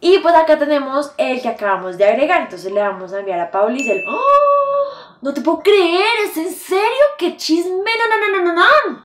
Y pues acá tenemos el que acabamos de agregar. Entonces le vamos a enviar a Paulis el... ¡Oh! No te puedo creer, ¿es en serio? ¡Qué chisme! ¡No, no, no, no, no,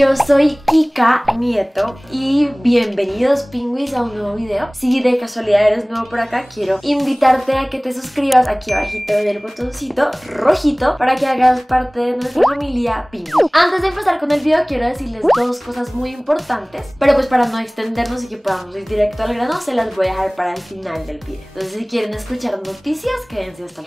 yo soy Kika Nieto y bienvenidos pingüis a un nuevo video. Si de casualidad eres nuevo por acá, quiero invitarte a que te suscribas aquí abajito en el botoncito rojito para que hagas parte de nuestra familia pingüi. Antes de empezar con el video quiero decirles dos cosas muy importantes, pero pues para no extendernos y que podamos ir directo al grano, se las voy a dejar para el final del video. Entonces si quieren escuchar noticias, quédense hasta el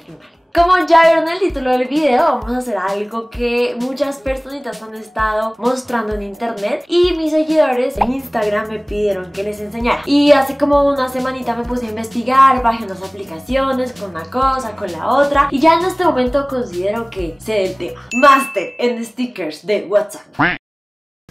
final. Como ya vieron el título del video, vamos a hacer algo que muchas personitas han estado mostrando en internet y mis seguidores en Instagram me pidieron que les enseñara. Y hace como una semanita me puse a investigar, bajé unas aplicaciones con una cosa, con la otra y ya en este momento considero que sé del tema. Master en stickers de WhatsApp.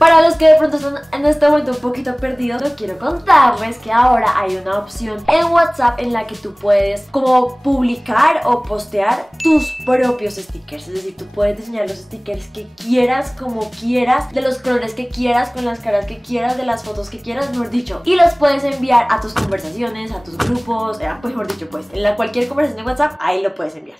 Para los que de pronto están en este momento un poquito perdidos, quiero contarles que ahora hay una opción en WhatsApp en la que tú puedes como publicar o postear tus propios stickers. Es decir, tú puedes diseñar los stickers que quieras, como quieras, de los colores que quieras, con las caras que quieras, de las fotos que quieras, mejor dicho. Y los puedes enviar a tus conversaciones, a tus grupos, eh, mejor dicho, pues en la cualquier conversación de WhatsApp, ahí lo puedes enviar.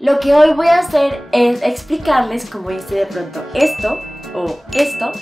Lo que hoy voy a hacer es explicarles cómo hice de pronto esto o esto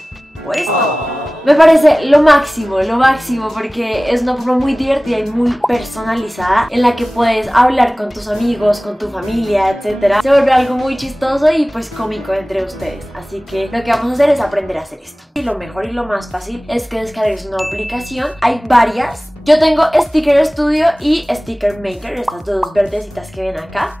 esto. Me parece lo máximo, lo máximo, porque es una forma muy divertida y muy personalizada en la que puedes hablar con tus amigos, con tu familia, etc. Se vuelve algo muy chistoso y pues cómico entre ustedes. Así que lo que vamos a hacer es aprender a hacer esto. Y lo mejor y lo más fácil es que descargues una aplicación. Hay varias. Yo tengo Sticker Studio y Sticker Maker, estas dos verdecitas que ven acá.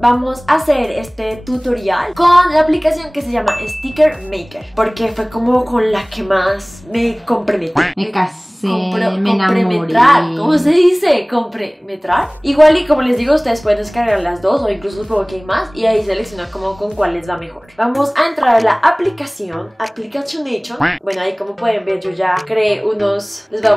Vamos a hacer este tutorial con la aplicación que se llama Sticker Maker, porque fue como con la que más me comprometí. Me casé, Compro- me comprometrar. enamoré. ¿Cómo se dice? Comprometrar. Igual y como les digo, ustedes pueden descargar las dos o incluso supongo que hay más y ahí seleccionan como con cuál les va mejor. Vamos a entrar a la aplicación, Application Nation. Bueno, ahí como pueden ver yo ya creé unos, les voy a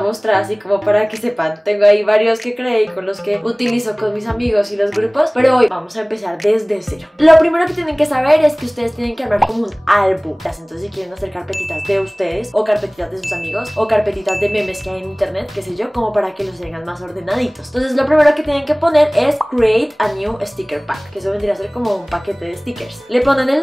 mostrar así como para que sepan. Tengo ahí varios que creé y con los que utilizo con mis amigos y los grupos, pero hoy vamos a empezar desde cero. Lo primero que tienen que saber es que ustedes tienen que armar como un álbum. Entonces si quieren hacer carpetitas de ustedes o carpetitas de sus amigos o carpetitas de memes que hay en internet, qué sé yo, como para que los tengan más ordenaditos. Entonces lo primero que tienen que poner es create a new sticker pack, que eso vendría a ser como un paquete de stickers. Le ponen el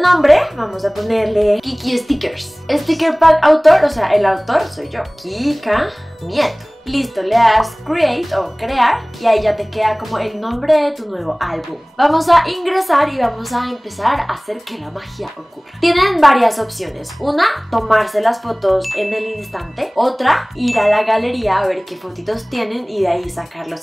nombre, vamos a ponerle Kiki Stickers. Sticker pack autor, o sea, el autor soy yo, Kika Nieto. Listo, le das create o crear y ahí ya te queda como el nombre de tu nuevo álbum. Vamos a ingresar y vamos a empezar a hacer que la magia ocurra. Tienen varias opciones. Una, tomarse las fotos en el instante. Otra, ir a la galería a ver qué fotitos tienen y de ahí sacar los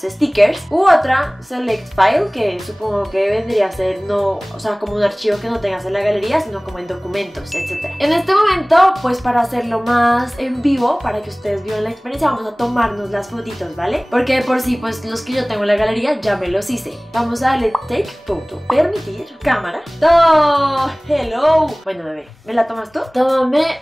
stickers. U otra, select file, que supongo que vendría a ser no, o sea, como un archivo que no tengas en la galería, sino como en documentos, etc. En este momento, pues para hacerlo más en vivo, para que ustedes vivan la experiencia, vamos a tomar las fotitos, ¿vale? Porque por sí, pues los que yo tengo en la galería ya me los hice. Vamos a darle take photo, permitir, cámara. ¡Oh! Hello. Bueno, bebé, ¿me la tomas tú? Tómame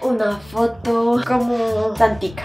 una foto como santica.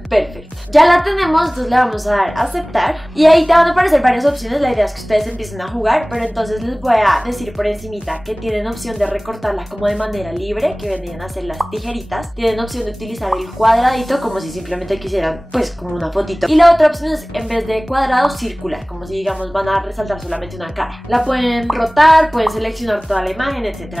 Perfecto. Ya la tenemos, entonces le vamos a dar aceptar. Y ahí te van a aparecer varias opciones. La idea es que ustedes empiecen a jugar, pero entonces les voy a decir por encimita que tienen opción de recortarla como de manera libre, que vendrían a ser las tijeritas. Tienen opción de utilizar el cuadradito como si simplemente quisieran, pues, como una fotito. Y la otra opción es, en vez de cuadrado, circular, como si, digamos, van a resaltar solamente una cara. La pueden rotar, pueden seleccionar toda la imagen, etc.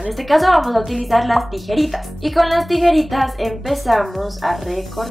En este caso vamos a utilizar las tijeritas. Y con las tijeritas empezamos a recortar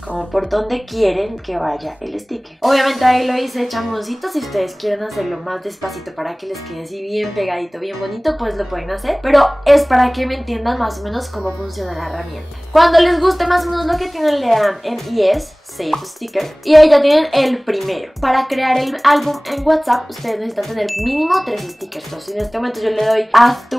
como por donde quieren que vaya el sticker. Obviamente ahí lo hice chamoncito, si ustedes quieren hacerlo más despacito para que les quede así bien pegadito, bien bonito, pues lo pueden hacer. Pero es para que me entiendan más o menos cómo funciona la herramienta. Cuando les guste más o menos lo que tienen, le dan en yes, save sticker, y ahí ya tienen el primero. Para crear el álbum en WhatsApp, ustedes necesitan tener mínimo tres stickers. Entonces, en este momento yo le doy add to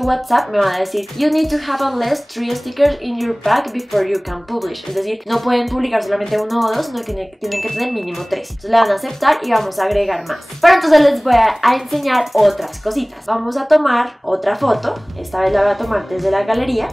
WhatsApp, me van a decir, you need to have at least three stickers in your pack before you can publish. Es decir, no pueden publicar solamente uno o dos, que tienen que tener mínimo tres. Entonces le van a aceptar y vamos a agregar más. Pero entonces les voy a, a enseñar otras cositas. Vamos a tomar otra foto. Esta vez la voy a tomar desde la galería.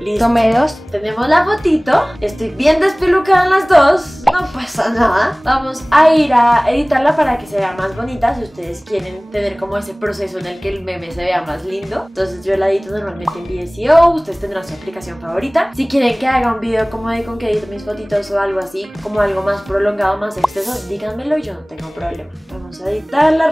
Listo. Tomé dos. Tenemos la fotito. Estoy bien despelucada en las dos. No pasa nada. Vamos a ir a editarla para que se vea más bonita. Si ustedes quieren tener como ese proceso en el que el meme se vea más lindo. Entonces yo la edito normalmente en VSCO. Ustedes tendrán su aplicación favorita. Si quieren que haga un video como de con que edito mis fotitos o algo así, como algo más prolongado, más extenso, díganmelo y yo no tengo problema. Vamos a editarla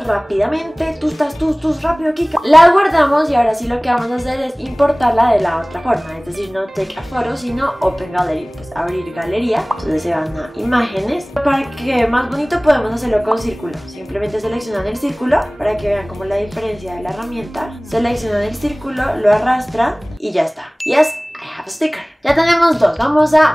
rápidamente. Tú estás, tú, tú, rápido, Kika. La guardamos y ahora sí lo que vamos a hacer es importarla de la otra forma. Es decir, no take a photo, sino open gallery. Pues abrir galería. Entonces se van a imágenes. Para que quede más bonito podemos hacerlo con círculo. Simplemente seleccionan el círculo para que vean como la diferencia de la herramienta. Seleccionan el círculo, lo arrastran y ya está. Yes, I have a sticker. Ya tenemos dos. Vamos a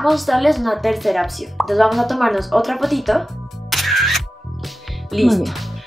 mostrarles una tercera opción. Entonces vamos a tomarnos otra fotito. Listo.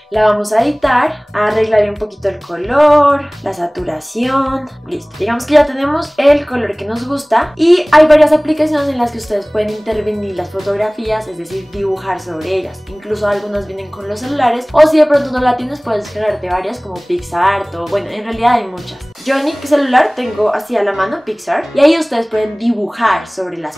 La vamos a editar, a arreglar un poquito el color, la saturación, listo. Digamos que ya tenemos el color que nos gusta y hay varias aplicaciones en las que ustedes pueden intervenir las fotografías, es decir, dibujar sobre ellas. Incluso algunas vienen con los celulares o si de pronto no la tienes puedes crearte varias como PixArt o bueno, en realidad hay muchas. Yo en mi celular tengo así a la mano Pixar y ahí ustedes pueden dibujar sobre las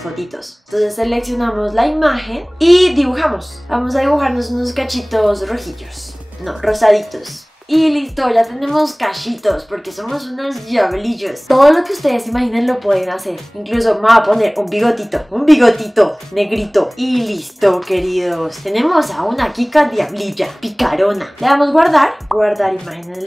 fotitos. Entonces seleccionamos la imagen y dibujamos. Vamos a dibujarnos unos cachitos rojillos. No, rosaditos. Y listo, ya tenemos cachitos porque somos unos diablillos. Todo lo que ustedes imaginen lo pueden hacer. Incluso me voy a poner un bigotito, un bigotito negrito. Y listo, queridos. Tenemos a una Kika diablilla, picarona. Le damos guardar, guardar imagen en el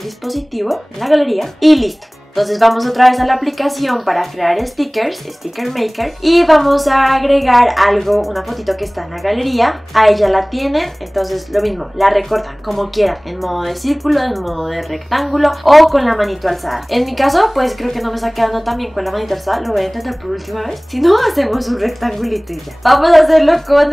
dispositivo, en la galería. Y listo. Entonces vamos otra vez a la aplicación para crear stickers, Sticker Maker, y vamos a agregar algo, una fotito que está en la galería. A ella la tienen, entonces lo mismo, la recortan como quieran, en modo de círculo, en modo de rectángulo o con la manito alzada. En mi caso, pues creo que no me está quedando tan bien con la manito alzada, lo voy a intentar por última vez. Si no, hacemos un rectangulito y ya. Vamos a hacerlo con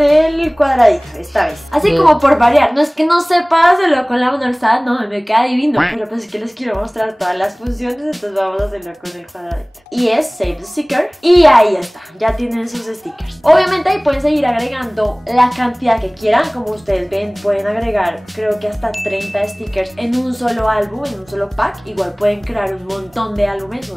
el cuadradito esta vez. Así como por variar, no es que no sepa hacerlo con la mano alzada, no, me queda divino, pero pues es que les quiero mostrar todas las funciones, entonces vamos a hacerlo con el cuadradito. Y es Save the Sticker. Y ahí está, ya tienen sus stickers. Obviamente ahí pueden seguir agregando la cantidad que quieran. Como ustedes ven, pueden agregar creo que hasta 30 stickers en un solo álbum, en un solo pack. Igual pueden crear un montón de álbumes o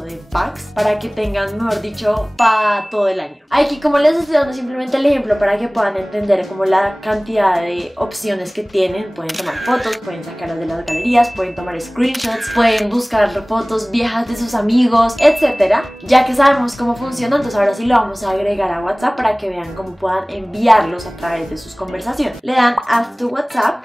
de packs para que tengan, mejor dicho, para todo el año. Aquí como les estoy dando simplemente el ejemplo para que puedan entender como la cantidad de opciones que tienen. Pueden tomar fotos, pueden sacarlas de las galerías, pueden tomar screenshots, pueden buscar fotos viejas de sus amigos etcétera. Ya que sabemos cómo funciona, entonces ahora sí lo vamos a agregar a WhatsApp para que vean cómo puedan enviarlos a través de sus conversaciones. Le dan Add to WhatsApp,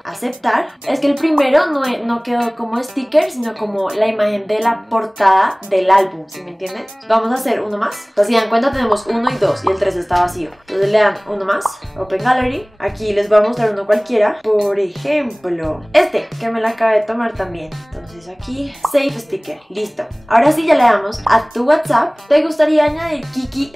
aceptar. Es que el primero no, no quedó como sticker, sino como la imagen de la portada del álbum, ¿sí me entienden? Vamos a hacer uno más. Entonces, si dan cuenta, tenemos uno y dos y el tres está vacío. Entonces le dan uno más, Open Gallery. Aquí les voy a mostrar uno cualquiera. Por ejemplo, este, que me la acabé de tomar también. Entonces aquí, Save Sticker. Listo. Ahora sí ya le damos a tu WhatsApp. ¿Te gustaría añadir Kiki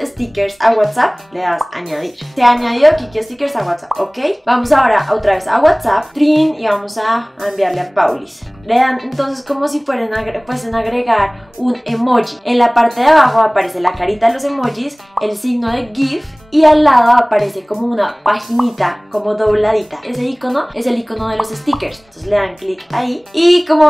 Stickers a WhatsApp? Le das añadir. Se añadió Kiki Stickers a WhatsApp, ¿ok? Vamos ahora otra vez a WhatsApp, Trin, y vamos a enviarle a Paulis. Le dan entonces como si fueran pues, en agregar un emoji. En la parte de abajo aparece la carita de los emojis, el signo de GIF y al lado aparece como una paginita como dobladita. Ese icono es el icono de los stickers. Entonces le dan clic ahí y como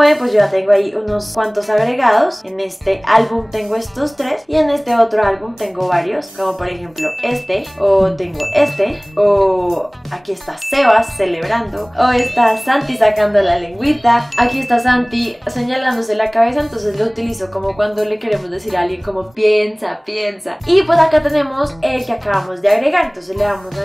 ven pues yo ya tengo ahí unos cuantos agregados. En este álbum tengo estos tres y en este otro álbum tengo varios como por ejemplo este o tengo este o aquí está Sebas celebrando o está Santi sacando la lengüita. Aquí está Santi señalándose la cabeza entonces lo utilizo como cuando le queremos decir a alguien como piensa, piensa. Y pues acá tenemos el que acabamos de agregar. Entonces le vamos a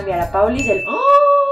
enviar a Paulis el ¡Oh!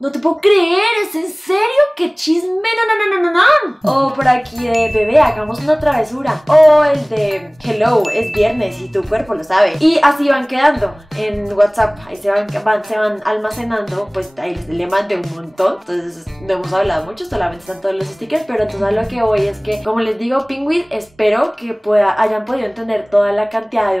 No te puedo creer, ¿es en serio? ¡Qué chisme! ¡No, no, no, no, no! O por aquí de bebé, hagamos una travesura. O el de hello, es viernes y tu cuerpo lo sabe. Y así van quedando en WhatsApp. Ahí se van, se van almacenando. Pues ahí le mandé un montón. Entonces no hemos hablado mucho, solamente están todos los stickers. Pero entonces lo que voy es que, como les digo, Penguin, espero que pueda, hayan podido entender toda la cantidad de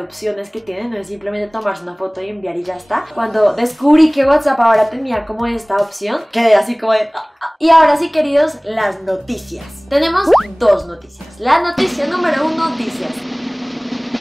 opciones que tienen. No es simplemente tomarse una foto y enviar y ya está. Cuando descubrí que WhatsApp ahora tenía como esta opción quedé así como de... Ah, ah". Y ahora sí, queridos, las noticias. Tenemos dos noticias. La noticia número uno dice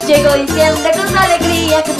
Llegó diciembre con alegría que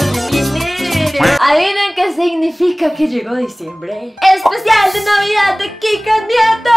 Adivinen qué significa que llegó diciembre. Especial de Navidad de Kika Nieto.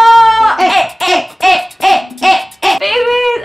¡Eh, eh, eh, eh, eh, eh!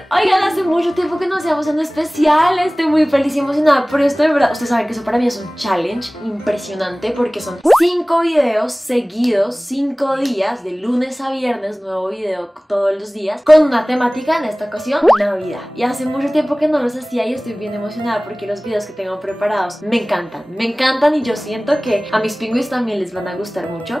Oigan, hace mucho tiempo que no seamos en especial. Estoy muy feliz y emocionada por esto, de verdad. Ustedes saben que eso para mí es un challenge impresionante porque son 5 videos seguidos, 5 días, de lunes a viernes, nuevo video todos los días, con una temática en esta ocasión, Navidad. Y hace mucho tiempo que no los hacía y estoy bien emocionada porque los videos que tengo preparados me encantan, me encantan y yo siento que a mis pingüis también les van a gustar mucho.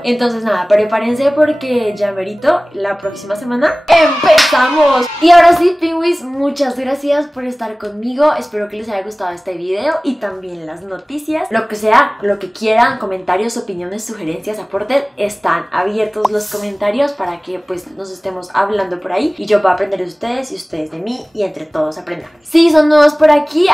Entonces nada, prepárense porque ya merito la próxima semana empezamos. Y ahora sí, pingüis, muchas gracias por estar conmigo. Espero que les haya gustado este video y también las noticias. Lo que sea, lo que quieran, comentarios, opiniones, sugerencias, aportes, están abiertos los comentarios para que pues nos estemos hablando por ahí y yo pueda aprender de ustedes y ustedes de mí y entre todos aprender. Si son nuevos por aquí,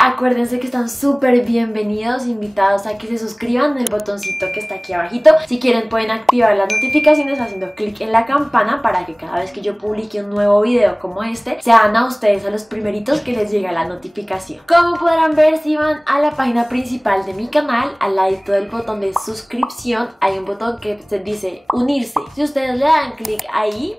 acuérdense que están súper bienvenidos, invitados a que se suscriban en el botoncito que está aquí abajito. Si quieren pueden activar las notificaciones haciendo clic en la campana para que cada vez que yo publique un nuevo video como este, sean a ustedes a los primeritos que les llegue la notificación. Como podrán ver, si van a la página principal de mi canal, al lado del botón de suscripción, hay un botón que se dice unirse. Si ustedes le dan clic ahí,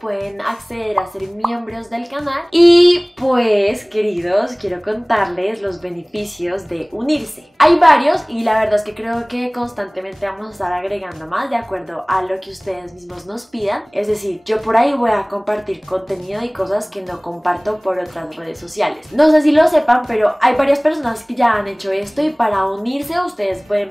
pueden acceder a ser miembros del canal. Y pues, queridos, quiero contarles los beneficios de unirse. Hay varios y la verdad es que creo que constantemente vamos a estar agregando más de acuerdo a lo que ustedes mismos nos pidan. Es decir, yo por ahí voy a compartir contenido y cosas que no comparto por otras redes sociales. No sé si lo sepan, pero hay varias personas que ya han hecho esto y para unirse ustedes pueden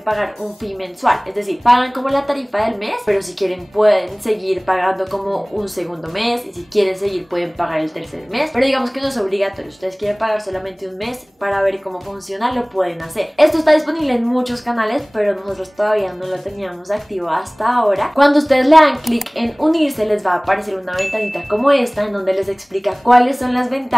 pagar un fee mensual. Es decir, pagan como la tarifa del mes, pero si quieren pueden seguir pagando como un segundo mes y si quieren seguir pueden pagar el tercer mes. Pero digamos que no es obligatorio. Ustedes quieren pagar solamente un mes para ver cómo funciona, lo pueden hacer. Esto está disponible en muchos canales, pero nosotros todavía no lo teníamos activo hasta ahora. Cuando ustedes le dan clic en unirse, les va a aparecer una ventanita como esta en donde les explica cuáles son las ventajas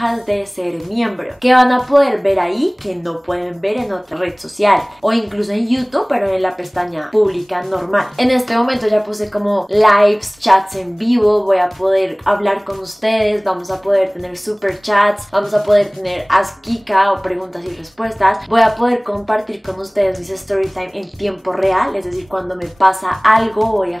de ser miembro, que van a poder ver ahí que no pueden ver en otra red social o incluso en YouTube, pero en la pestaña pública normal. En este momento ya puse como lives, chats en vivo, voy a poder hablar con ustedes, vamos a poder tener super chats, vamos a poder tener Ask Kika o preguntas y respuestas, voy a poder compartir con ustedes mis story time en tiempo real, es decir, cuando me pasa algo voy a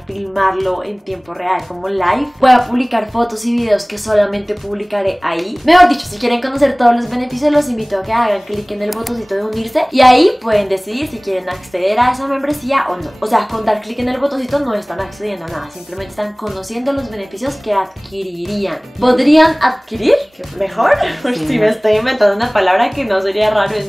filmarlo en tiempo real como live, voy a publicar fotos y videos que solamente publicaré ahí. Mejor dicho, si quieren conocer todos los beneficios, los invito a que hagan clic en el botoncito de unirse y ahí pueden decidir si quieren acceder a esa membresía o no. O sea, con dar clic en el botoncito no están accediendo a nada, simplemente están conociendo los beneficios que adquirirían. ¿Podrían adquirir? ¿Mejor? Si me estoy inventando una palabra que no sería raro en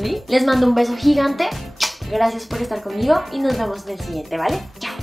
mí. Les mando un beso gigante. Gracias por estar conmigo y nos vemos en el siguiente, ¿vale? Chao.